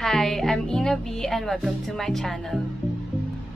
Hi, I'm Ina B and welcome to my channel.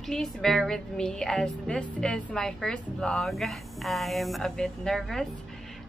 Please bear with me as this is my first vlog. I'm a bit nervous.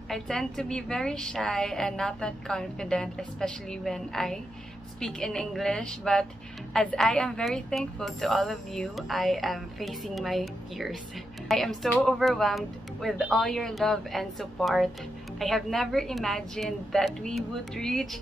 I tend to be very shy and not that confident, especially when I speak in English. But as I am very thankful to all of you, I am facing my fears. I am so overwhelmed with all your love and support. I have never imagined that we would reach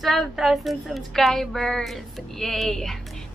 12,000 subscribers! Yay!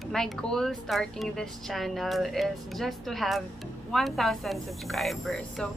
My goal starting this channel is just to have 1,000 subscribers. So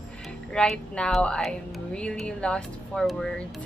right now, I'm really lost for words.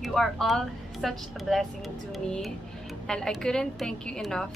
You are all such a blessing to me and I couldn't thank you enough.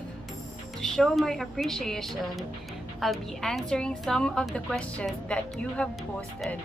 To show my appreciation, I'll be answering some of the questions that you have posted.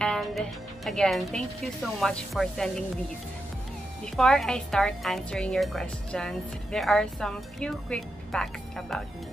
And again, thank you so much for sending these. Before I start answering your questions, there are some few quick facts about me.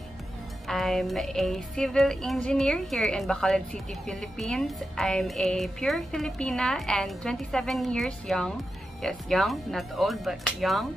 I'm a civil engineer here in Bacolod City, Philippines. I'm a pure Filipina and 27 years young. Yes, young, not old, but young.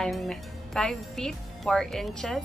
I'm 5 feet 4 inches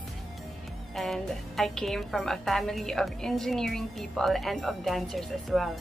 and I came from a family of engineering people and of dancers as well.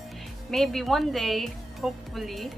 Maybe one day, hopefully,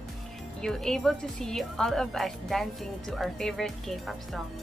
you'll able to see all of us dancing to our favorite K-pop songs.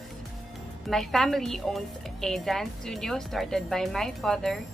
My family owns a dance studio started by my father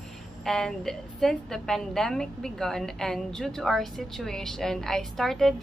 and since the pandemic began and due to our situation, I started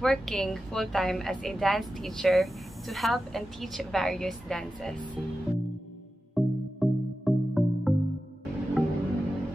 working full-time as a dance teacher to help and teach various dances.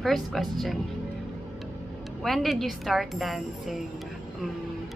First question, when did you start dancing? Um,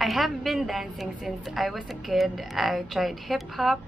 I have been dancing since I was a kid. I tried hip-hop,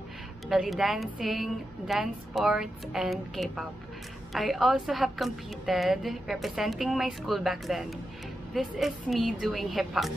belly dancing, dance sports, and K-pop. I also have competed representing my school back then. This is me doing hip-hop.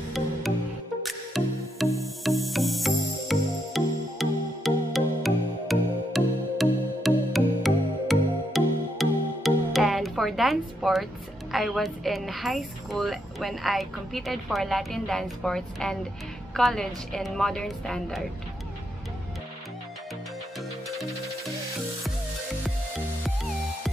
Dance sports, I was in high school when I competed for Latin dance sports and college in modern standard.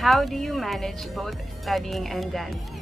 How do you manage both studying and dance?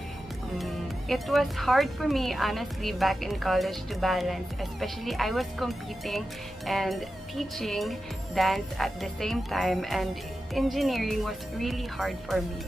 It was hard for me, honestly, back in college to balance, especially I was competing and teaching dance at the same time and engineering was really hard for me.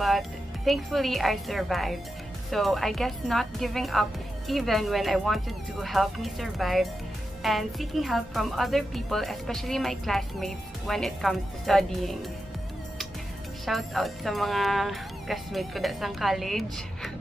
But thankfully, I survived. So I guess not giving up even when I wanted to help me survive and seeking help from other people, especially my classmates when it comes to studying. Shout out sa mga classmates ko sa college.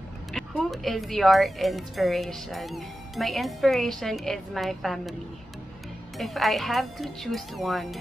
Who is your inspiration? My inspiration is my family. If I have to choose one,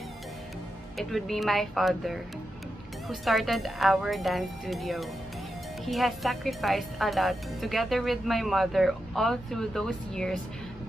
it would be my father, who started our dance studio. He has sacrificed a lot together with my mother all through those years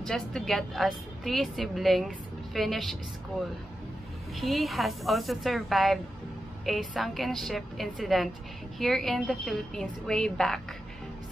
just to get us three siblings finish school. He has also survived a sunken ship incident here in the Philippines way back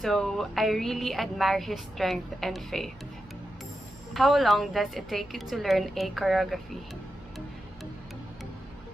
so I really admire his strength and faith. How long does it take you to learn a choreography?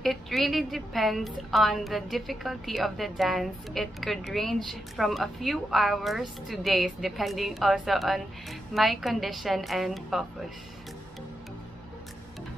It really depends on the difficulty of the dance. It could range from a few hours to days depending also on my condition and focus.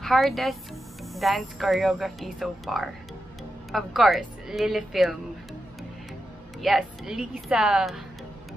Hardest dance choreography so far? Of course, Lily Film. Yes, Lisa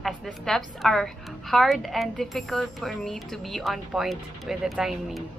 as the steps are hard and difficult for me to be on point with the timing.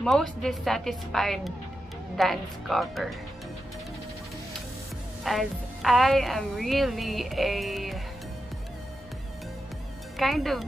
Most dissatisfied dance cover. As I am really a kind of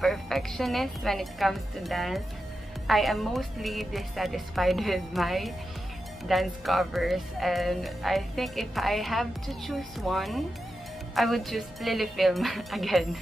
perfectionist when it comes to dance, I am mostly dissatisfied with my dance covers and I think if I have to choose one, I would choose Lily Film again.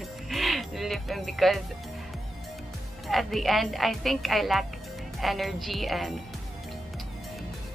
Lily Film because at the end, I think I lack energy and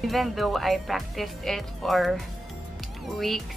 even though I practiced it for weeks,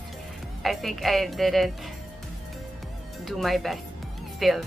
I think I didn't do my best still.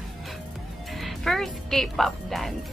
First K-pop dance.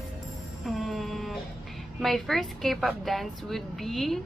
Mm, my first K-pop dance would be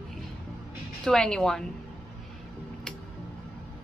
2NE1.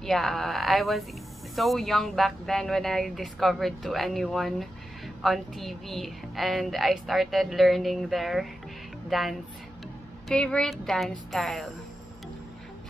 Yeah, I was so young back then when I discovered 2NE1 on TV and I started learning their dance. Favorite dance style?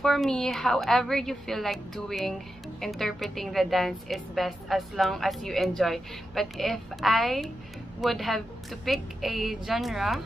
For me, however you feel like doing, interpreting the dance is best as long as you enjoy. But if I would have to pick a genre,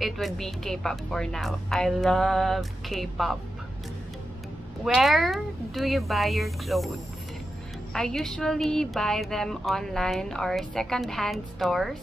it would be K-pop for now. I love K-pop. Where do you buy your clothes? I usually buy them online or second-hand stores.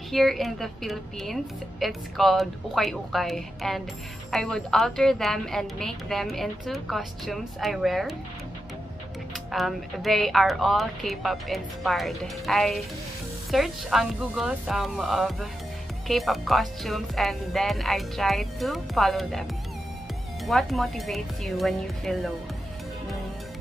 Here in the Philippines, it's called Ukay Ukay and I would alter them and make them into costumes I wear. Um, they are all K-pop inspired. I search on Google some of K-pop costumes and then I try to follow them. What motivates you when you feel low?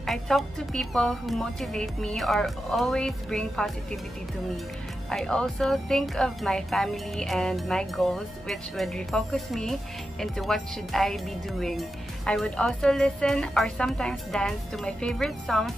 I talk to people who motivate me or always bring positivity to me. I also think of my family and my goals which would refocus me into what should I be doing. I would also listen or sometimes dance to my favorite songs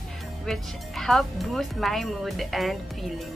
which help boost my mood and feeling.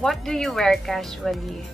What do you wear casually?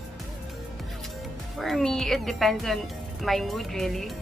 For me, it depends on my mood really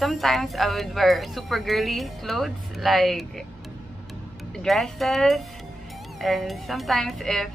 sometimes I would wear super girly clothes like dresses and sometimes if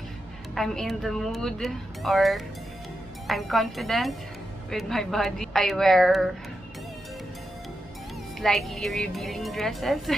I'm in the mood or I'm confident with my body I wear slightly revealing dresses.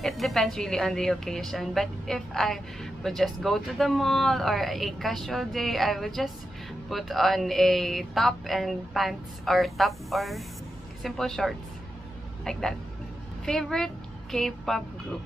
It depends really on the occasion but if I would just go to the mall or a casual day I would just put on a top and pants or top or simple shorts like that favorite k-pop group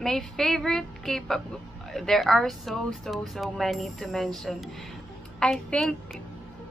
my favorite k-pop group there are so so so many to mention i think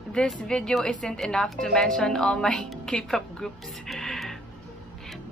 this video isn't enough to mention all my k-pop groups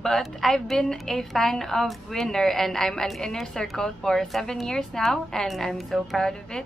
but I've been a fan of Winner and I'm an inner circle for 7 years now and I'm so proud of it.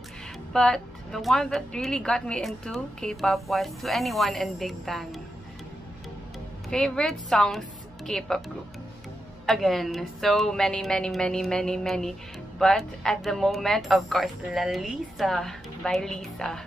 But the one that really got me into K-pop was 2NE1 and Big Bang. Favorite songs K-pop group? Again, so many, many, many, many, many. But at the moment, of course, Lalisa by Lisa.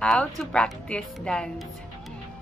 How to practice dance?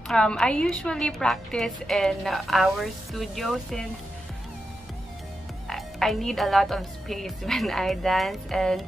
Um, I usually practice in our studio since I need a lot of space when I dance and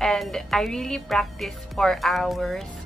and I really practice for hours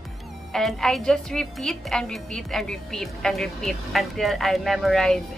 and I just repeat and repeat and repeat and repeat until I memorize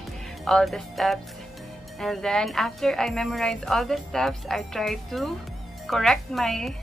all the steps and then after I memorize all the steps I try to correct my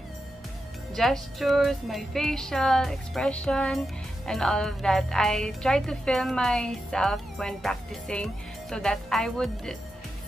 gestures, my facial expression and all of that. I try to film myself when practicing so that I would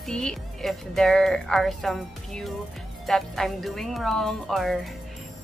see if there are some few steps I'm doing wrong or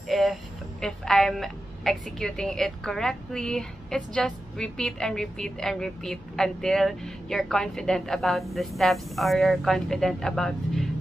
if if I'm executing it correctly. It's just repeat and repeat and repeat until you're confident about the steps or you're confident about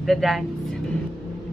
the dance.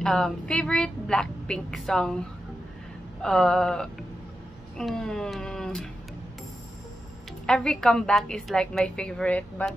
Um, favorite Blackpink song? Uh, mm, every comeback is like my favorite, but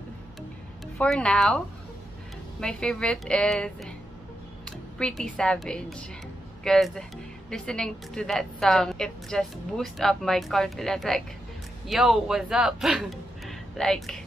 for now, my favorite is Pretty Savage because listening to that song, it just boosts up my confidence. Like, yo, what's up? like,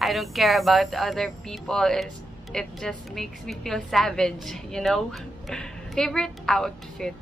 I don't care about other people. It's, it just makes me feel savage, you know? favorite outfit?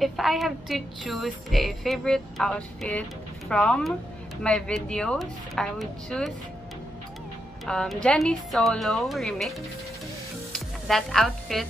If I have to choose a favorite outfit from my videos, I would choose um, Jennie Solo Remix. That outfit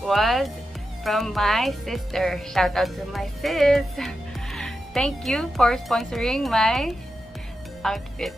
was from my sister. Shout out to my sis. Thank you for sponsoring my outfit.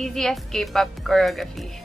Easiest K-pop choreography.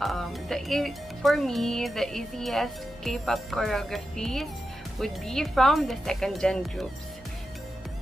Um, the for me, the easiest K-pop choreographies would be from the second gen groups.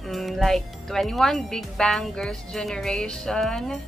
um, like 2NE1, Big Bang Girls' Generation,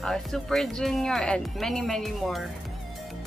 uh, Super Junior, and many many more.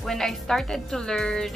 When I started to learn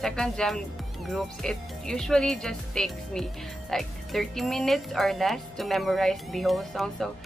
second gen groups, it usually just takes me like 30 minutes or less to memorize the whole song. So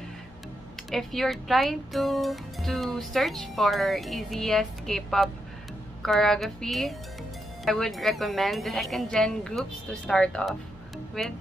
if you're trying to to search for easiest K-pop choreography, I would recommend the second gen groups to start off with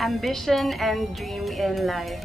ambition and dream in life.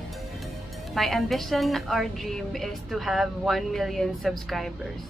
My ambition or dream is to have 1 million subscribers.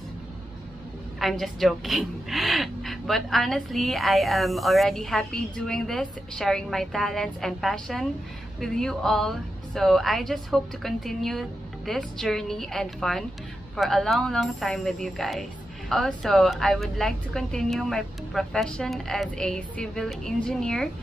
I'm just joking. but honestly, I am already happy doing this, sharing my talents and passion with you all so I just hope to continue this journey and fun for a long, long time with you guys. Also, I would like to continue my profession as a civil engineer.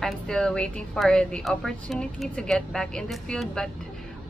I'm still waiting for the opportunity to get back in the field, but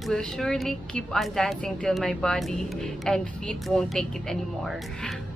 will surely keep on dancing till my body and feet won't take it anymore.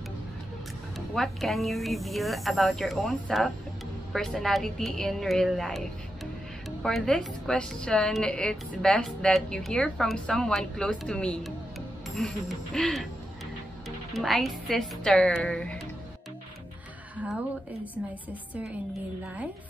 what can you reveal about your own self, personality in real life? For this question, it's best that you hear from someone close to me. my sister. How is my sister in real life?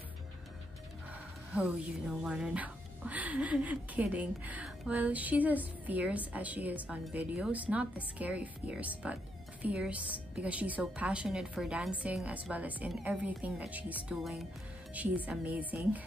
Oh, you don't wanna know. Kidding. Well, she's as fierce as she is on videos. Not the scary fierce, but fierce because she's so passionate for dancing as well as in everything that she's doing. She's amazing.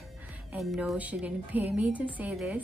And no, she didn't pay me to say this.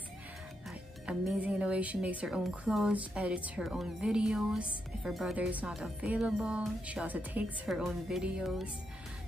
Uh, amazing in the way she makes her own clothes, edits her own videos. If her brother is not available, she also takes her own videos.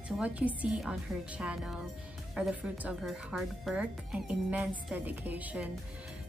So what you see on her channel are the fruits of her hard work and immense dedication.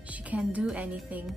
She can do anything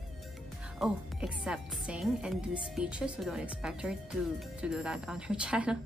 oh except sing and do speeches so don't expect her to to do that on her channel.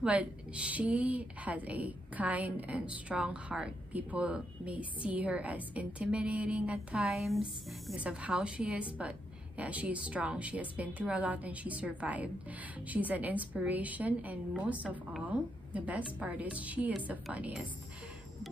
But she has a kind and strong heart. People may see her as intimidating at times because of how she is but yeah she's strong. She has been through a lot and she survived. She's an inspiration and most of all the best part is she is the funniest.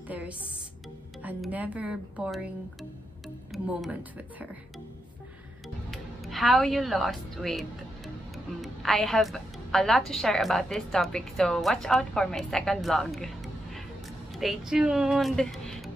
There's a never boring moment with her how you lost weight. Mm, I have a lot to share about this topic, so watch out for my second vlog. Stay tuned!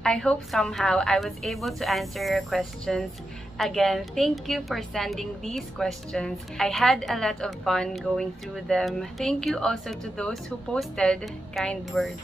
I hope somehow I was able to answer your questions. Again, thank you for sending these questions. I had a lot of fun going through them. Thank you also to those who posted kind words.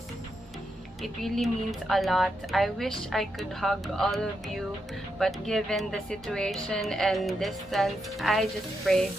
It really means a lot. I wish I could hug all of you, but given the situation and distance, I just pray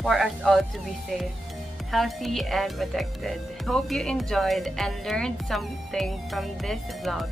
for us all to be safe, healthy, and protected. Hope you enjoyed and learned something from this vlog.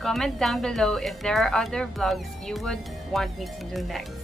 Comment down below if there are other vlogs you would want me to do next.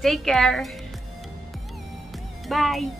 Take care! Bye!